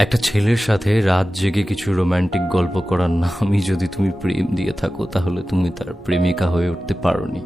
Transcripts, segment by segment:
একটা ছেলের সাথে রাত জেগে কিছু রোম্যান্টিক গল্প করার নামই যদি তুমি প্রেম দিয়ে থাকো, তাহলে তুমি তার প্রেমিকা হয়ে উঠতে পারোনি।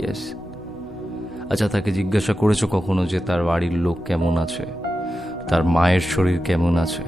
ইয়েস আচ্ছা তাকে জিজ্ঞাসা করেছ কখনো যে তার বাড়ির লোক কেমন আছে? তার মায়ের শরীর কেমন আছে?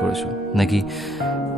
করেছ? নাকি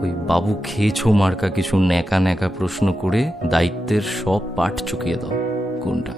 ওই বাবু খেয়েছো মার্কা কিছু ন্যাকা ন্যাকা প্রশ্ন করে দায়িত্বের সব পাঠ চুকিয়ে দাও? কোনটা?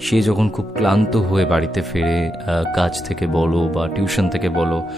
সে যখন খুব ক্লান্ত হয়ে বাড়িতে ফেরে কাজ থেকে বলো বা টিউশন থেকে বলো,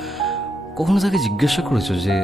কখনো তাকে জিজ্ঞাসা করেছ যে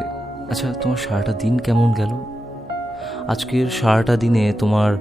আচ্ছা তোমার সারাটা দিন কেমন গেল? আজকের সারাটা দিনে তোমার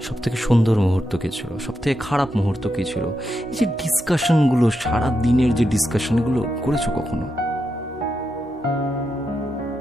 সব থেকে সুন্দর মুহূর্ত কী ছিল? সব থেকে খারাপ মুহূর্ত কী ছিল? এই যে ডিসকাশনগুলো সারা দিনের যে ডিসকাশনগুলো করেছ কখনো?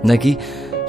নাকি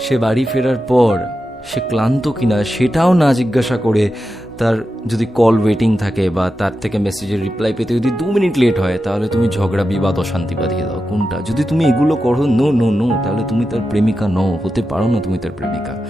সে বাড়ি ফেরার পর সে ক্লান্ত কিনা সেটাও না জিজ্ঞাসা করে তার যদি কল ওয়েটিং থাকে বা তার থেকে মেসেজের রিপ্লাই পেতে যদি দু মিনিট লেট হয়, তাহলে তুমি ঝগড়া, বিবাদ, অশান্তি বাঁধিয়ে দাও। কোনটা? যদি তুমি এগুলো করো নো নো নো তাহলে তুমি তার প্রেমিকা নও। হতে পারো না তুমি তার প্রেমিকা।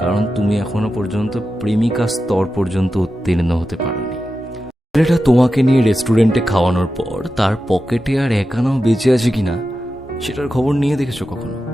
কারণ তুমি এখনও পর্যন্ত প্রেমিকা স্তর পর্যন্ত উত্তীর্ণ হতে পারোনি। ছেলেটা তোমাকে নিয়ে রেস্টুরেন্টে খাওয়ানোর পর তার পকেটে আর একানাও বেঁচে আছে কিনা, সেটার খবর নিয়ে দেখেছ কখনো?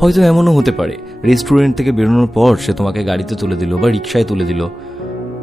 হয়তো এমনও হতে পারে। রেস্টুরেন্ট থেকে বেরোনোর পর সে তোমাকে গাড়িতে তুলে দিল বা রিক্সায় তুলে দিল।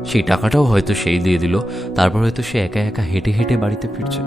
সেই টাকাটাও হয়তো সেই দিয়ে দিল। তারপর হয়তো সে একা একা হেঁটে হেঁটে বাড়িতে ফিরছে।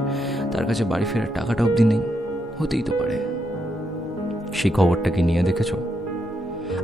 তার কাছে বাড়ি ফেরার টাকাটা অবধি নেই। হতেই তো পারে। সেই খবরটা কি নিয়ে দেখেছ?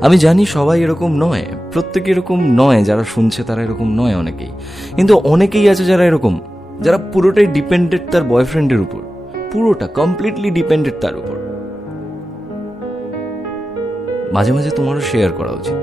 আমি জানি সবাই এরকম নয়। প্রত্যেকে এরকম নয়। যারা শুনছে তারা এরকম নয় অনেকেই। কিন্তু অনেকেই আছে যারা এরকম। যারা পুরোটাই ডিপেন্ডেড তার বয়ফ্রেন্ডের উপর। পুরোটা কমপ্লিটলি ডিপেন্ডেড তার উপর। মাঝে মাঝে তোমারও শেয়ার করা উচিত।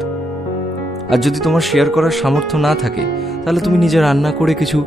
আর যদি তোমার শেয়ার করার সামর্থ্য না থাকে, তাহলে তুমি নিজে রান্না করে কিছু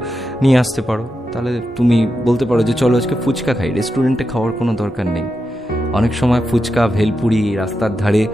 নিয়ে আসতে পারো। তাহলে তুমি বলতে পারো যে, চলো আজকে ফুচকা খাই। রেস্টুরেন্টে খাওয়ার কোনো দরকার নেই। অনেক সময় ফুচকা, ভেলপুরি রাস্তার ধারে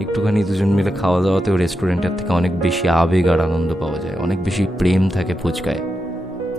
একটুখানি দুজন মিলে খাওয়া দাওয়াতেও রেস্টুরেন্টের থেকে অনেক বেশি আবেগ আর আনন্দ পাওয়া যায়। অনেক বেশি প্রেম থাকে ফুচকায়,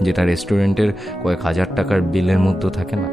যেটা রেস্টুরেন্টের কয়েক হাজার টাকার বিলের মধ্যে থাকে না।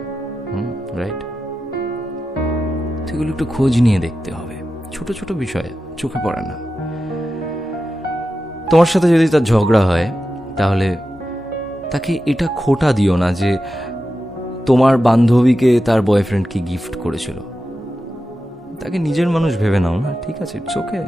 হুম রাইট সেগুলো একটু খোঁজ নিয়ে দেখতে হবে। ছোট ছোট বিষয় চোখে পড়ে না। তোমার সাথে যদি তার ঝগড়া হয়, তাহলে তাকে এটা খোটা দিও না যে তোমার বান্ধবীকে তার বয়ফ্রেন্ডকে গিফট করেছিল। তাকে নিজের মানুষ ভেবে নাও না, ঠিক আছে চোখে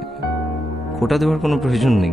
খোটা দেওয়ার কোনো প্রয়োজন নেই।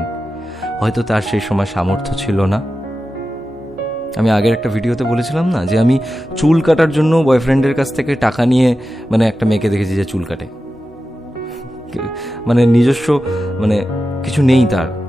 হয়তো তার সেই সময় সামর্থ্য ছিল না। আমি আগের একটা ভিডিওতে বলেছিলাম না যে আমি চুল কাটার জন্য বয়ফ্রেন্ডের কাছ থেকে টাকা নিয়ে মানে একটা মেয়েকে দেখেছি যে চুল কাটে। মানে নিজস্ব মানে কিছু নেই তার।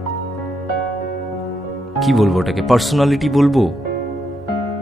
কি বলব ওটাকে? পার্সোনালিটি বলব?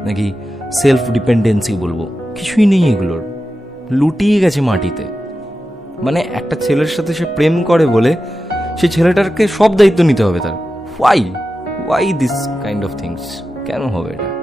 নাকি সেলফ ডিপেন্ডেন্সি বলব? কিছুই নেই এগুলোর। লুটিয়ে গেছে মাটিতে। মানে একটা ছেলের সাথে সে প্রেম করে বলে, সে ছেলেটাকে সব দায়িত্ব নিতে হবে তার। Why why this kind of things কেন হবে এটা?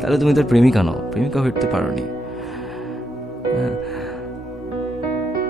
তাহলে তুমি তার প্রেমিকা নও। প্রেমিকা হইতে পারো পারোনি।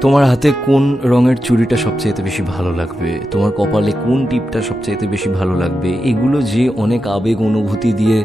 তোমার হাতে কোন রঙের চুড়িটা সবচেয়ে বেশি ভালো লাগবে? তোমার কপালে কোন টিপটা সবচেয়ে বেশি ভালো লাগবে? এগুলো যে অনেক আবেগ অনুভূতি দিয়ে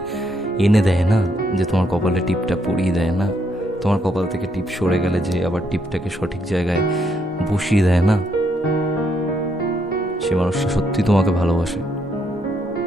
এনে দেয় না, যে তোমার কপালে টিপটা পরিয়ে দেয় না, তোমার কপাল থেকে টিপ সরে গেলে যে আবার টিপটাকে সঠিক জায়গায় বসিয়ে দেয় না? সে মানুষটা সত্যি তোমাকে ভালোবাসে।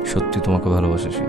সত্যি তোমাকে ভালোবাসে সে।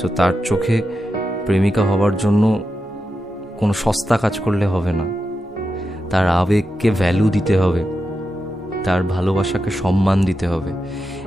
সো তার চোখে প্রেমিকা হবার জন্য কোনো সস্তা কাজ করলে হবে না। তার আবেগকে ভ্যালু দিতে হবে, তার ভালোবাসাকে সম্মান দিতে হবে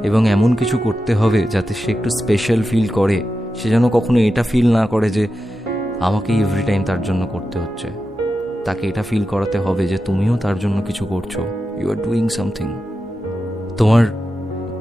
এবং এমন কিছু করতে হবে যাতে সে একটু স্পেশাল ফিল করে। সে যেন কখনো এটা ফিল না করে যে আমাকে এভরি টাইম তার জন্য করতে হচ্ছে। তাকে এটা ফিল করাতে হবে যে তুমিও তার জন্য কিছু করছ। ইউ আর ডুইং সামথিং তোমার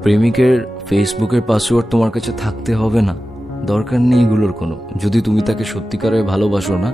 প্রেমিকের ফেসবুকের পাসওয়ার্ড তোমার কাছে থাকতে হবে না। দরকার নেই এগুলোর কোনো। যদি তুমি তাকে সত্যিকারে ভালোবাসো না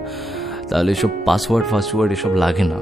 তাহলে এসব পাসওয়ার্ড ফাসওয়ার্ড এসব লাগে না।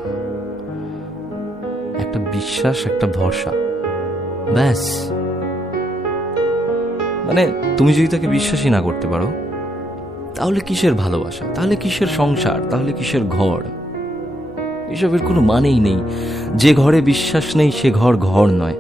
একটা বিশ্বাস, একটা ভরসা। ব্যাস। মানে তুমি যদি তাকে বিশ্বাসই না করতে পারো, তাহলে কিসের ভালোবাসা? তাহলে কিসের সংসার? তাহলে কিসের ঘর? এসবের কোনো মানেই নেই। যে ঘরে বিশ্বাস নেই, সে ঘর ঘর নয়।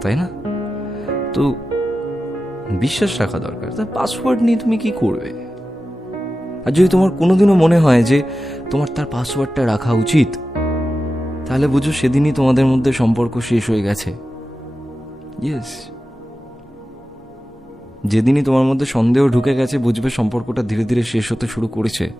তাই না? তো বিশ্বাস রাখা দরকার। তা পাসওয়ার্ড নিয়ে তুমি কি করবে? আর যদি তোমার কোনোদিনও মনে হয় যে তোমার তার পাসওয়ার্ডটা রাখা উচিত, তাহলে বুঝো সেদিনই তোমাদের মধ্যে সম্পর্ক শেষ হয়ে গেছে। ইয়েস যেদিনই তোমার মধ্যে সন্দেহ ঢুকে গেছে, বুঝবে সম্পর্কটা ধীরে ধীরে শেষ হতে শুরু করেছে।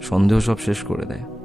সন্দেহ সব শেষ করে দেয়।